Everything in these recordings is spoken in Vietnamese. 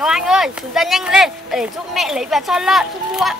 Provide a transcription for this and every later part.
Cháu anh ơi, chúng ta nhanh lên để giúp mẹ lấy vào cho lợn không muộn.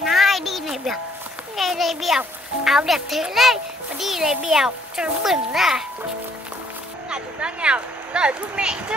Này đi này bèo Này này bèo Áo đẹp thế đấy Mà đi này bèo Cho nó bẩn ra Là chúng ta nghèo, phải giúp mẹ chứ.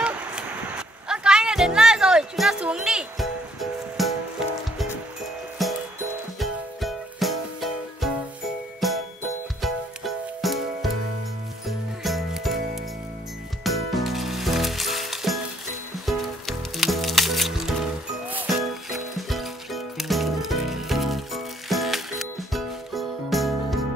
Ơ, các anh đã đến nơi rồi, chúng ta xuống đi.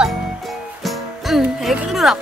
Rồi Ừ, thế cũng được.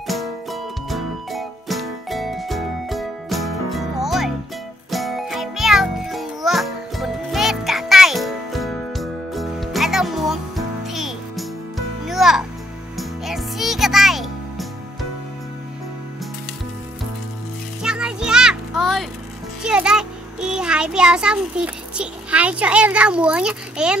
Xong thì chị hái cho em rau muống nhá Để em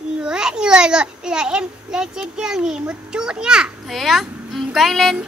ngứa hết người rồi Bây giờ em lên trên kia nghỉ một chút nhá thế á? Ừ, các anh lên.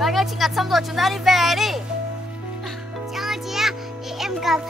Anh ơi, chị ngặt xong rồi, chúng ta đi về đi. Chào ơi chị ạ Để em cầm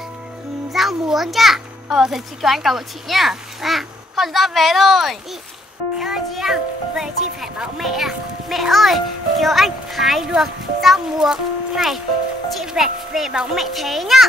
ừm, rau muống chưa Ờ, thế chị kêu anh cầm của chị nhá. Vâng Chúng ta về thôi. Chào ơi chị ạ Vậy chị phải bảo mẹ à Mẹ ơi Kiều Anh hái được rau muống này Chị về về bảo mẹ thế nhá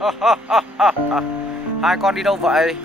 Hai con đi đâu vậy?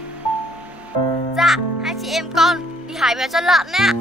Dạ, hai chị em con đi hái về cho lợn đấy ạ.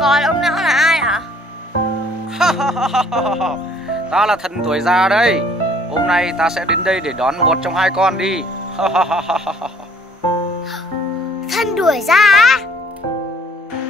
Còn ông não là ai hả? ta là thần tuổi già đây. Hôm nay ta sẽ đến đây để đón một trong hai con đi. Thân đuổi ra á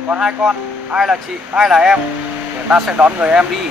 Còn hai con, ai là chị, ai là em? Để ta sẽ đón người em đi.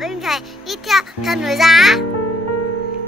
Bên thầy đi theo thân đuổi ra á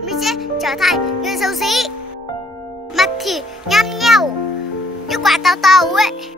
Mình sẽ trở thành người xấu xí Mặt thì nhăn nheo Như quả tàu tàu ấy.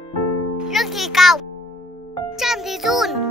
Lưng thì còng Chân thì run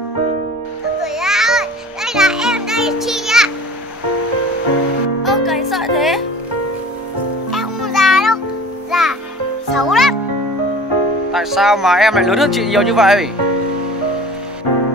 Tại sao mà em lại lớn hơn chị nhiều như vậy?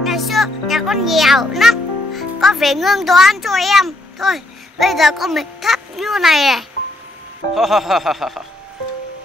Ngày xưa nhà con nghèo lắm Con phải ngương toán cho em Thôi bây giờ con mới thấp như này này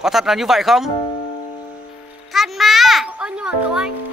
Có thật là như vậy không? Thật mà Ơ, nhưng mà cậu anh.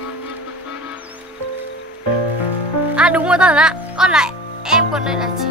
À đúng rồi thật ạ. Con lại em còn đây là chị.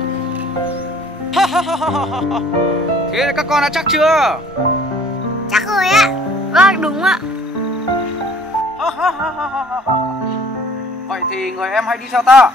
Thế các con đã chắc chưa? Chắc rồi ạ Vâng, đúng ạ. Vậy thì người em hãy đi theo ta.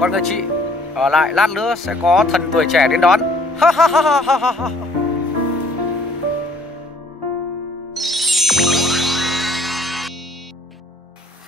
Con người chị, Ở lại lát nữa sẽ có thần tuổi trẻ đến đón.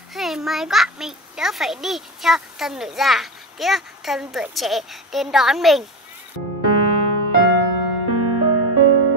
Hay may quá, mình đỡ phải đi theo thần nữ già. Kia thân tuổi trẻ đến đón mình.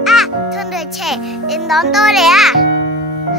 À thân tuổi trẻ đến đón tôi đấy à?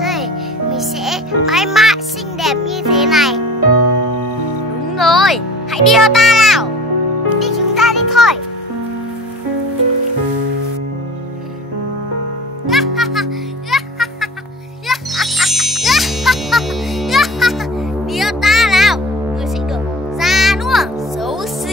Hey, mình sẽ mãi mãi xinh đẹp như thế này. Đúng rồi, hãy đi theo ta nào.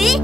Xấu.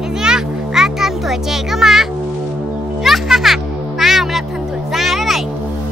Cái gì á? À, thân tuổi trẻ cơ mà Tao mới là thân tuổi già đấy này.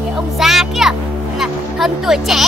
Cái ông già kia là thân tuổi trẻ.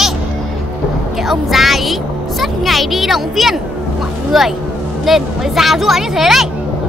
Cái ông già ấy suốt ngày đi động viên mọi người nên mới già rụa như thế đấy.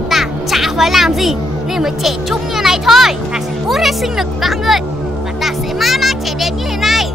Ta chả phải làm gì nên mới trẻ trung như này thôi. Ta sẽ hút hết sinh lực của các người và ta sẽ mãi mãi trẻ đẹp như thế này.